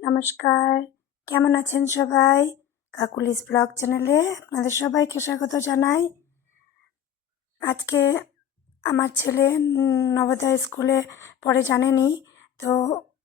নমস্কার। কেমন আছেন সবাই? কাকুলিস ব্লগ চ্যানেলে আপনাদের সবাইকে স্বাগত জানাই। আজকে আমার ছেলে নবোদয় স্কুলে পড়ে জানেনি, তো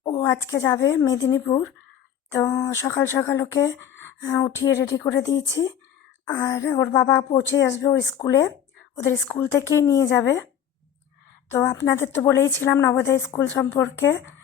ও আজকে যাবে মেদিনীপুর। তো সকাল সকাল ওকে উঠিয়ে রেডি করে দিয়েছি। আর ওর বাবা পৌঁছে আসবে ওর স্কুলে। ওদের স্কুল থেকেই নিয়ে যাবে। তো আপনাদের তো বলেইছিলাম নবোদয় স্কুল সম্পর্কে।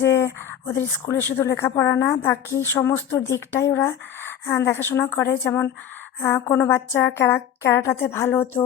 যে ওদের স্কুলে শুধু লেখাপড়া না, বাকি সমস্ত দিকটাই ওরা দেখাশোনা করে। যেমন কোনো বাচ্চা ক্যারা, ক্যারাটাতে ভালো তো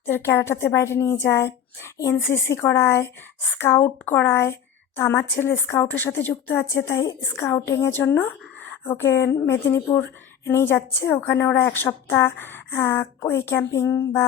ওদের ক্যারাটাতে বাইরে নিয়ে যায়, এনসিসি করায়, স্কাউট করায়। তো আমার ছেলে স্কাউটের সাথে যুক্ত আছে, তাই স্কাউটিংয়ের জন্য ওকে মেদিনীপুর নিয়ে যাচ্ছে। ওখানে ওরা এক সপ্তাহ ওই ক্যাম্পিং বা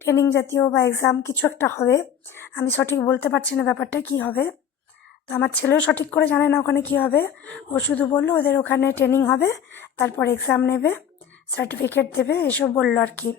ট্রেনিং জাতীয় বা এক্সাম কিছু একটা হবে। আমি সঠিক বলতে পারছি না ব্যাপারটা কী হবে। তো আমার ছেলেও সঠিক করে জানে না ওখানে কী হবে। ও শুধু বলল, ওদের ওখানে ট্রেনিং হবে, তারপর এক্সাম নেবে সার্টিফিকেট দেবে, এসব বলল আর কি।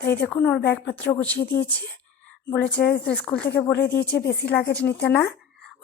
তাই দেখুন, ওর ব্যাগপত্র গুছিয়ে দিয়েছি। বলেছে স্কুল থেকে বলে দিয়েছে, বেশি লাগেজ নিতে না।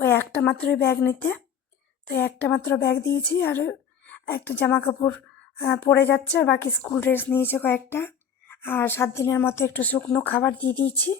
ওই একটা মাত্রই ব্যাগ নিতে। তো একটা মাত্র ব্যাগ দিয়েছি আর একটা জামা কাপড় পরে যাচ্ছে আর বাকি স্কুল ড্রেস নিয়েছে কয়েকটা। আর সাত দিনের মতো একটু শুকনো খাবার দিয়ে দিয়েছি।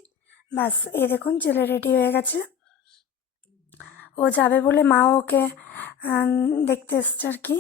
বাস, এই দেখুন, ছেলে রেডি হয়ে গেছে। ও যাবে বলে মা ওকে দেখতে এসছে আর কি।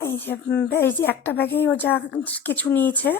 এই যে এই যে একটা ব্যাগেই ও যা কিছু নিয়েছে,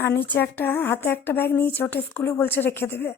আর নিচে একটা, হাতে একটা ব্যাগ নিয়েছে, ওটা স্কুলে বলছে রেখে দেবে।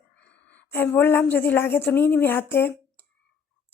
আমি বললাম, যদি লাগে তো নিয়ে নিবি হাতে।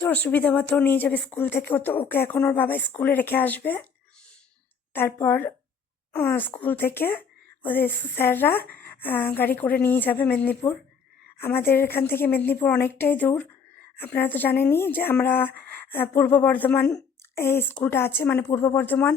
তোর সুবিধা মতো নিয়ে যাবে স্কুল থেকে, ও তো, ওকে এখন ওর বাবা স্কুলে রেখে আসবে। তারপর স্কুল থেকে ওদের স্যাররা গাড়ি করে নিয়ে যাবে মেদিনীপুর। আমাদের এখান থেকে মেদিনীপুর অনেকটাই দূর। আপনারা তো জানেনই যে আমরা পূর্ব বর্ধমান এই স্কুলটা আছে মানে পূর্ব বর্ধমান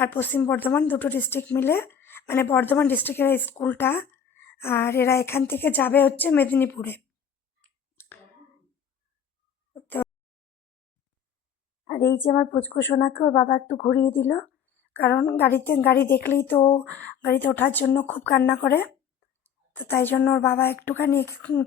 আর পশ্চিম বর্ধমান দুটো ডিস্ট্রিক্ট মিলে মানে বর্ধমান ডিস্ট্রিক্টের এই স্কুলটা আর এরা এখান থেকে যাবে হচ্ছে মেদিনীপুরে। তো আর এই যে আমার পুচকু সোনাকে ওর বাবা একটু ঘুরিয়ে দিল, কারণ গাড়িতে, গাড়ি দেখলেই তো গাড়িতে ওঠার জন্য খুব কান্না করে। তো তাই জন্য ওর বাবা একটুখানি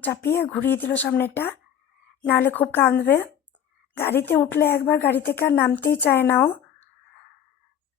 চাপিয়ে ঘুরিয়ে দিল সামনেটা নাহলে খুব কাঁদবে। গাড়িতে উঠলে একবার গাড়ি থেকে আর নামতেই চায় না ও।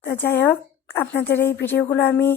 তো যাই হোক, আপনাদের এই ভিডিওগুলো আমি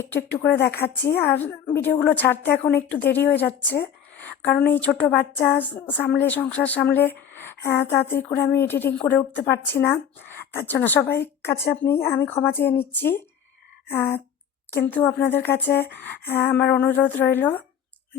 একটু একটু করে দেখাচ্ছি। আর ভিডিওগুলো ছাড়তে এখন একটু দেরি হয়ে যাচ্ছে। কারণ এই ছোট বাচ্চা সামলে, সংসার সামলে তাড়াতাড়ি করে আমি এডিটিং করে উঠতে পারছি না। তার জন্য সবাই কাছে আপনি, আমি ক্ষমা চেয়ে নিচ্ছি। কিন্তু আপনাদের কাছে আমার অনুরোধ রইল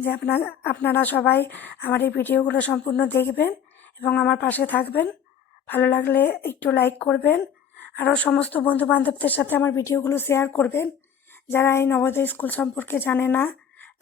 যে আপনার, আপনারা সবাই আমার এই ভিডিওগুলো সম্পূর্ণ দেখবেন এবং আমার পাশে থাকবেন। ভালো লাগলে একটু লাইক করবেন। আরও সমস্ত বন্ধু বান্ধবদের সাথে আমার ভিডিওগুলো শেয়ার করবেন। যারা এই নবোদয় স্কুল সম্পর্কে জানে না,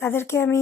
তাদেরকে আমি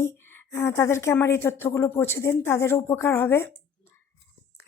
তাদেরকে আমার এই তথ্যগুলো পৌঁছে দিন, তাদেরও উপকার হবে।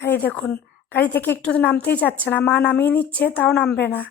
আর এই দেখুন, গাড়ি থেকে একটু নামতেই চাচ্ছে না, মা নামিয়ে নিচ্ছে, তাও নামবে না।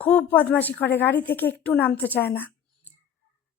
খুব বদমাশি করে, গাড়ি থেকে একটু নামতে চায় না।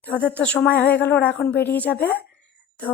তো ওদের তো সময় হয়ে গেল, ওরা এখন বেরিয়ে যাবে। তো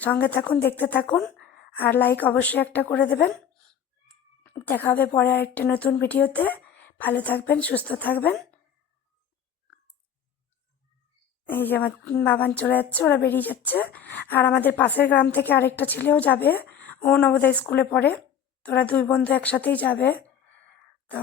সঙ্গে থাকুন, দেখতে থাকুন আর লাইক অবশ্যই একটা করে দেবেন। দেখা হবে পরে আরেকটা নতুন ভিডিওতে। ভালো থাকবেন, সুস্থ থাকবেন। এই যে আমার বাবান চলে যাচ্ছে, ওরা বেরিয়ে যাচ্ছে। আর আমাদের পাশের গ্রাম থেকে আরেকটা ছেলেও যাবে, ও নবোদয় স্কুলে পড়ে। তো ওরা দুই বন্ধু একসাথেই যাবে। তো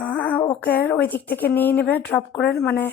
ওকে ওই দিক থেকে নিয়ে নেবে ড্রপ করে মানে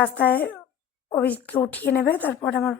রাস্তায় ওইকে উঠিয়ে নেবে, তারপর আমার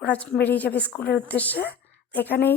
ওরা বেরিয়ে যাবে স্কুলের উদ্দেশ্যে। এখানেই